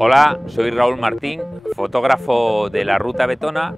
Hola, soy Raúl Martín, fotógrafo de la Ruta Betona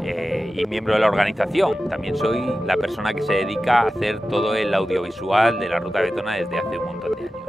eh, y miembro de la organización. También soy la persona que se dedica a hacer todo el audiovisual de la Ruta Betona desde hace un montón de años.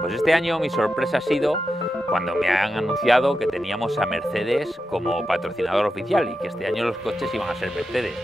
Pues este año mi sorpresa ha sido cuando me han anunciado que teníamos a Mercedes como patrocinador oficial y que este año los coches iban a ser Mercedes.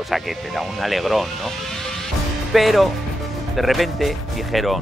O sea que te da un alegrón, ¿no? Pero de repente dijeron,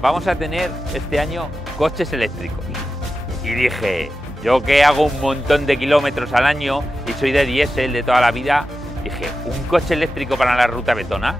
vamos a tener este año coches eléctricos. Y dije, yo que hago un montón de kilómetros al año y soy de diésel de toda la vida, dije, ¿un coche eléctrico para la ruta betona?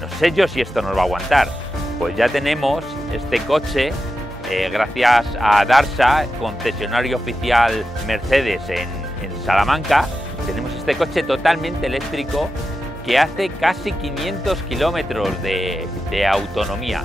No sé yo si esto nos va a aguantar. Pues ya tenemos este coche, eh, gracias a Darsa, concesionario oficial Mercedes en, Salamanca, tenemos este coche totalmente eléctrico que hace casi 500 kilómetros de, de autonomía.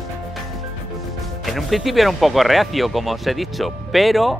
En un principio era un poco reacio, como os he dicho, pero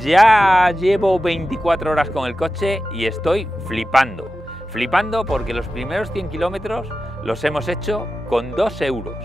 ya llevo 24 horas con el coche y estoy flipando. Flipando porque los primeros 100 kilómetros los hemos hecho con 2 euros.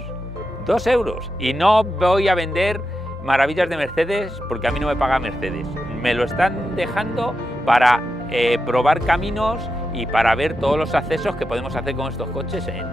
2 euros. Y no voy a vender maravillas de Mercedes porque a mí no me paga Mercedes. Me lo están dejando para eh, probar caminos y para ver todos los accesos que podemos hacer con estos coches en,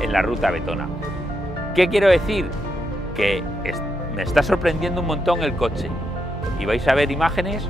en la ruta betona. ¿Qué quiero decir? Me está sorprendiendo un montón el coche y vais a ver imágenes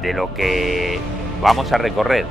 de lo que vamos a recorrer.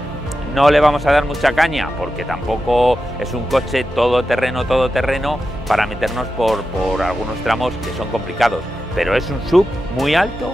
No le vamos a dar mucha caña porque tampoco es un coche todo terreno, todo terreno para meternos por, por algunos tramos que son complicados, pero es un sub muy alto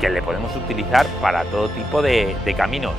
que le podemos utilizar para todo tipo de, de caminos.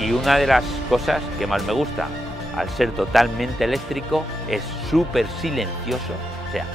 Y una de las cosas que más me gusta, al ser totalmente eléctrico, es súper silencioso. O sea,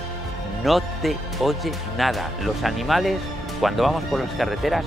no te oye nada. Los animales, cuando vamos por las carreteras,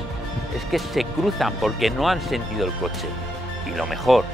es que se cruzan porque no han sentido el coche. Y lo mejor,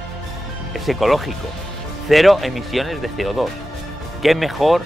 es ecológico. Cero emisiones de CO2. ¿Qué mejor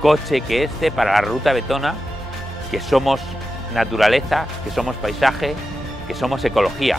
coche que este para la ruta betona? Que somos naturaleza, que somos paisaje, que somos ecología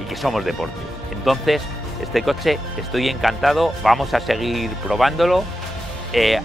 y que somos deporte. Entonces, este coche estoy encantado, vamos a seguir probándolo. Eh,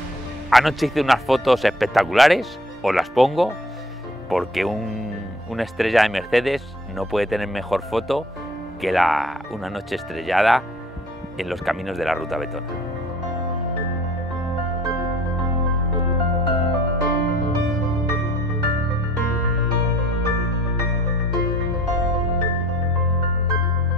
Anoche hice unas fotos espectaculares, os las pongo, porque una estrella de Mercedes no puede tener mejor foto que la, una noche estrellada en los caminos de la ruta betona.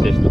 Es esto.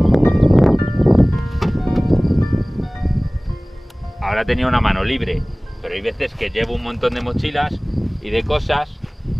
Ahora tenía una mano libre, pero hay veces que llevo un montón de mochilas y de cosas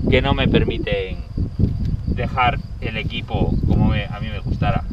que no me permiten dejar el equipo como a mí me gustara.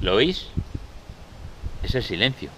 ¿Lo oís? Es el silencio.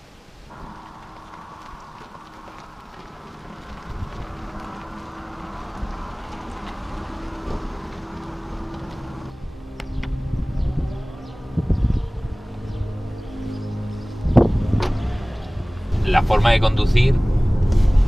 La forma de conducir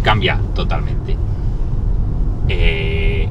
cambia totalmente. Eh,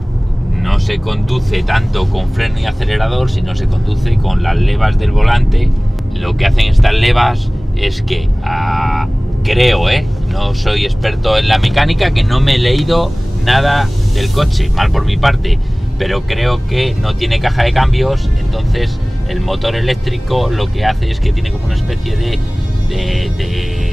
no se conduce tanto con freno y acelerador, sino se conduce con las levas del volante. Lo que hacen estas levas es que, ah, creo, ¿eh? no soy experto en la mecánica, que no me he leído nada del coche, mal por mi parte, pero creo que no tiene caja de cambios, entonces el motor eléctrico lo que hace es que tiene como una especie de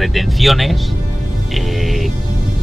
retenciones eh,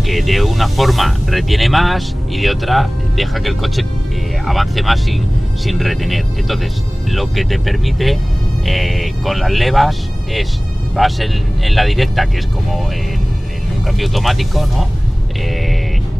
que de una forma retiene más y de otra deja que el coche eh, avance más sin, sin, retener. Entonces, lo que te permite eh, con las levas es, vas en, la directa, que es como en, un cambio automático, ¿no?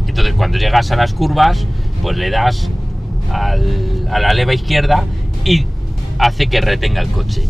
entonces, cuando llegas a las curvas, pues le das a la leva izquierda y hace que retenga el coche.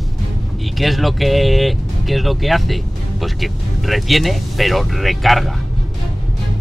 ¿Y qué es lo que, qué es lo que hace? Pues que retiene pero recarga.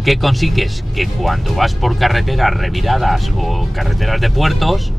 ¿Qué consigues? Que cuando vas por carreteras reviradas o carreteras de puertos,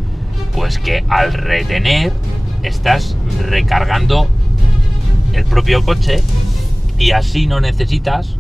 pues que al retener estás recargando el propio coche Y así no necesitas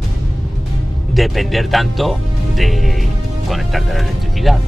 depender tanto de conectarte a la electricidad.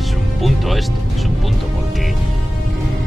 Es un punto esto, es un punto porque,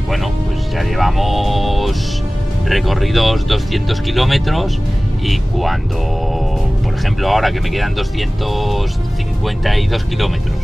bueno, pues ya llevamos recorridos 200 kilómetros y cuando, por ejemplo, ahora que me quedan 252 kilómetros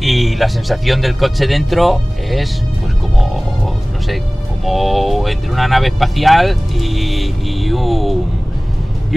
y la sensación del coche dentro es pues como, no sé, como entre una nave espacial y, un,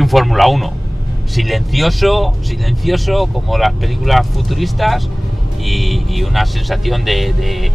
Fórmula 1. Silencioso, silencioso como las películas futuristas y, una sensación de,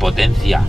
potencia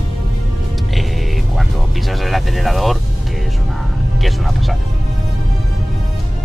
cuando pisas el acelerador que es una, que es una pasada.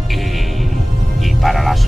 Y, para las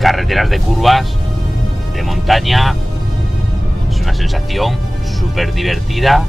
carreteras de curvas de montaña es una sensación súper divertida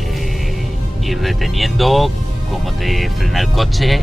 eh, y reteniendo como te frena el coche.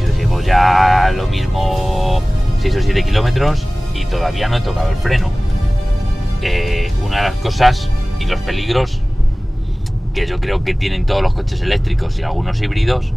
Yo llevo ya lo mismo 6 o 7 kilómetros y todavía no he tocado el freno. Eh, una de las cosas y los peligros que yo creo que tienen todos los coches eléctricos y algunos híbridos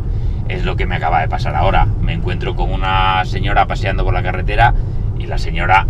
es lo que me acaba de pasar ahora. Me encuentro con una señora paseando por la carretera y la señora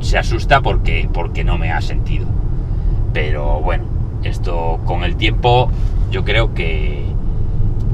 se asusta porque, porque no me ha sentido. Pero bueno, esto con el tiempo yo creo que,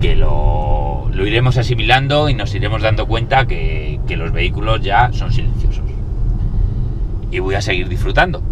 que lo, lo iremos asimilando y nos iremos dando cuenta que, que los vehículos ya son silenciosos. Y voy a seguir disfrutando.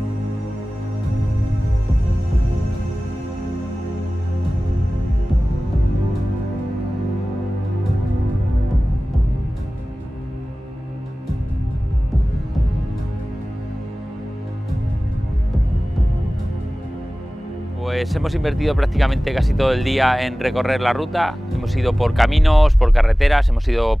Pues hemos invertido prácticamente casi todo el día en recorrer la ruta, hemos ido por caminos, por carreteras, hemos ido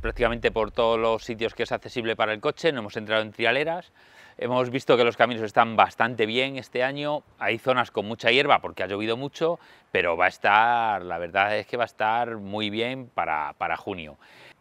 prácticamente por todos los sitios que es accesible para el coche, no hemos entrado en trialeras, hemos visto que los caminos están bastante bien este año, hay zonas con mucha hierba porque ha llovido mucho, pero va a estar, la verdad es que va a estar muy bien para, para junio.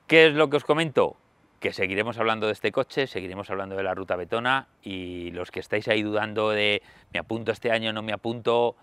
¿Qué es lo que os comento? Que seguiremos hablando de este coche, seguiremos hablando de la ruta betona y los que estáis ahí dudando de me apunto este año, no me apunto,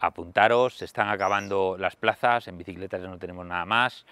apuntaros, se están acabando las plazas, en bicicletas ya no tenemos nada más,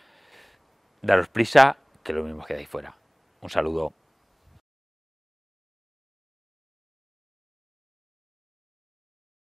daros prisa, que lo mismo quedáis fuera. Un saludo.